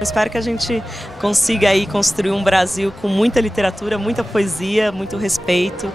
espero que a gente consiga aí construir um Brasil com muita literatura, muita poesia, muito respeito.